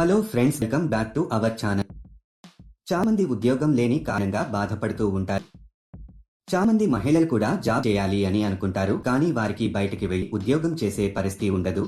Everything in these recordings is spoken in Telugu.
Hello friends welcome back to our channel. చామంది ఉద్యోగం లేని కారణంగా బాధపడుతూ ఉంటారు. చామంది మహిళలు కూడా జాబ్ చేయాలి అని అనుకుంటారు కానీ వారికి బయటికి వెళ్ళి ఉద్యోగం చేసే పరిస్థితి ఉండదు.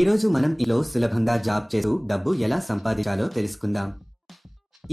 ఈరోజు మనం ఇలో సులభంగా జాబ్ చేస్తూ డబ్బు ఎలా సంపాదించాలో తెలుసుకుందాం.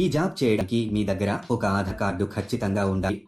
ఈ జాబ్ చేయడానికి మీ దగ్గర ఒక ఆధార్ కార్డు ఖచ్చితంగా ఉండాలి.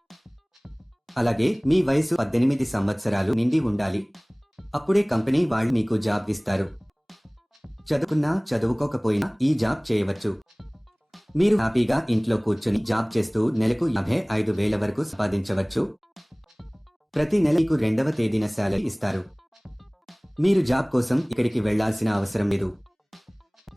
అలాగే మీ వయసు పద్దెనిమిది సంవత్సరాలు నిండి ఉండాలి. అప్పుడే కంపెనీ వాళ్ళు మీకు జాబ్ ఇస్తారు. చదువుకున్నా చదువుకోకపోయినా ఈ జాబ్ చేయవచ్చు. మీరు హ్యాపీగా ఇంట్లో కూర్చుని జాబ్ చేస్తూ నెలకు యాభై ఐదు వేల వరకు సంపాదించవచ్చు. ప్రతి నెల మీకు రెండవ తేదీన శాలరీ ఇస్తారు. మీరు జాబ్ కోసం ఇక్కడికి వెళ్ళాల్సిన అవసరం లేదు.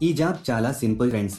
ఈ జాబ్ చాలా సింపుల్ ఫ్రెండ్స్.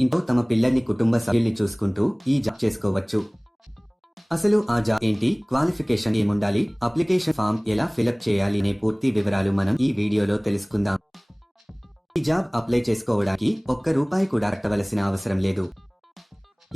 ఇంట్లో తమ పిల్లల్ని కుటుంబ సభ్యుల్ని చూసుకుంటూ ఈ జాబ్ చేసుకోవచ్చు. అసలు ఆ జాబ్ ఏంటి? క్వాలిఫికేషన్ ఏముండాలి? అప్లికేషన్ ఫామ్ ఎలా ఫిలప్ చేయాలి? అనే పూర్తి వివరాలు మనం ఈ వీడియోలో తెలుసుకుందాం. ఈ జాబ్ అప్లై చేసుకోవడానికి ఒక్క రూపాయి కూడా కట్టవలసిన అవసరం లేదు.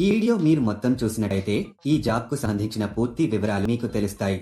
ఈ వీడియో మీరు మొత్తం చూసినట్టయితే ఈ జాబ్కు సంబంధించిన పూర్తి వివరాలు మీకు తెలుస్తాయి.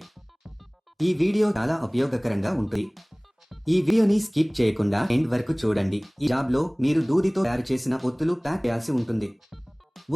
ఈ వీడియో చాలా ఉపయోగకరంగా ఉంటుంది. ఈ వీడియోని స్కిప్ చేయకుండా ఎండ్ వరకు చూడండి. ఈ జాబ్లో మీరు దూదితో తయారు చేసిన ఒత్తులు ప్యాక్ చేయాల్సి ఉంటుంది.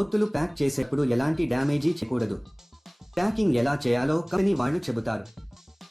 ఒత్తులు ప్యాక్ చేసేప్పుడు ఎలాంటి డ్యామేజీ చేయకూడదు. ప్యాకింగ్ ఎలా చేయాలో కంపెనీ వాళ్ళు చెబుతారు.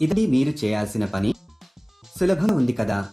ఇది మీరు చేయాల్సిన పని? సులభం ఉంది కదా.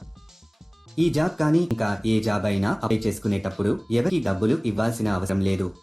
ఈ జాబ్ కానీ ఇంకా ఏ జాబ్ అయినా అప్లై చేసుకునేటప్పుడు ఎవరికి డబ్బులు ఇవ్వాల్సిన అవసరం లేదు.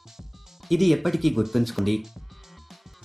ఇది ఎప్పటికీ గుర్తుంచుకోండి.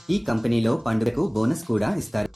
ఈ కంపెనీలో పండుగకు బోనస్ కూడా ఇస్తారు.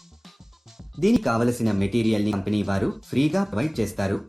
దీనికి కావలసిన మెటీరియల్ని కంపెనీ వారు ఫ్రీగా ప్రొవైడ్ చేస్తారు.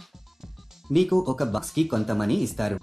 మీకు ఒక బాక్స్కి కొంత మనీ ఇస్తారు.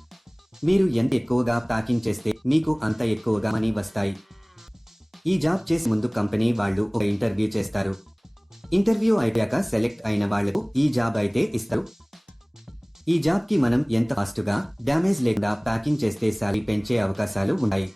మీరు ఎంత ఎక్కువగా ప్యాకింగ్ చేస్తే మీకు అంత ఎక్కువగా మనీ వస్తాయి. ఈ జాబ్ చేసే ముందు కంపెనీ వాళ్ళు ఒక ఇంటర్వ్యూ చేస్తారు. ఇంటర్వ్యూ అయ్యాక సెలెక్ట్ అయిన వాళ్ళకు ఈ జాబ్ అయితే ఇస్తారు. ఈ జాబ్కి మనం ఎంత ఫాస్ట్గా డ్యామేజ్ లేకుండా ప్యాకింగ్ చేస్తే శాలరీ పెంచే అవకాశాలు ఉన్నాయి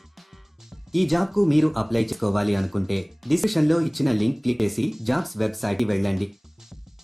ఈ జాబ్కు మీరు అప్లై చేసుకోవాలి అనుకుంటే డిస్క్రిప్షన్లో ఇచ్చిన లింక్ క్లిక్ చేసి జాబ్స్ వెబ్సైట్కి వెళ్ళండి.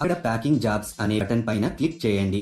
అక్కడ ప్యాకింగ్ జాబ్స్ అనే బటన్ పైన క్లిక్ చేయండి.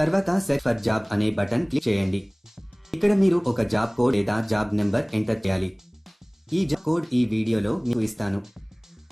తర్వాత సెర్చ్ ఫర్ జాబ్ అనే బటన్ క్లిక్ చేయండి. ఇక్కడ మీరు ఒక జాబ్ కోడ్ లేదా జాబ్ నెంబర్ ఎంటర్ చేయాలి. ఈ జాబ్ కోడ్ ఈ వీడియోలో మీకు ఇస్తాను.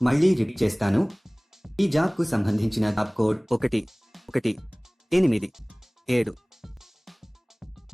మళ్ళీ రిపీట్ చేస్తాను. ఈ జాబ్కు సంబంధించిన జాబ్ కోడ్ ఒకటి ఒకటి ఎనిమిది ఏడు.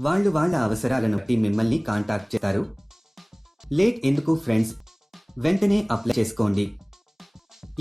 వాళ్ళు వాళ్ళ అవసరాలను బట్టి మిమ్మల్ని కాంటాక్ట్ చేస్తారు. లేట్ ఎందుకు ఫ్రెండ్స్ వెంటనే అప్లై చేసుకోండి.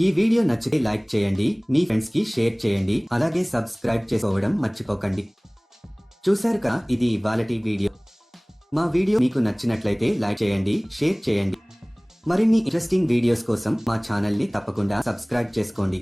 ఈ వీడియో నచ్చితే లైక్ చేయండి మీ ఫ్రెండ్స్కి షేర్ చేయండి అలాగే సబ్స్క్రైబ్ చేసుకోవడం మర్చిపోకండి. చూశారుగా ఇది ఇవాళటి వీడియో. మా వీడియో మీకు నచ్చినట్లయితే లైక్ చేయండి షేర్ చేయండి. మరిన్ని ఇంట్రెస్టింగ్ వీడియోస్ కోసం మా ఛానల్ని తప్పకుండా సబ్స్క్రైబ్ చేసుకోండి.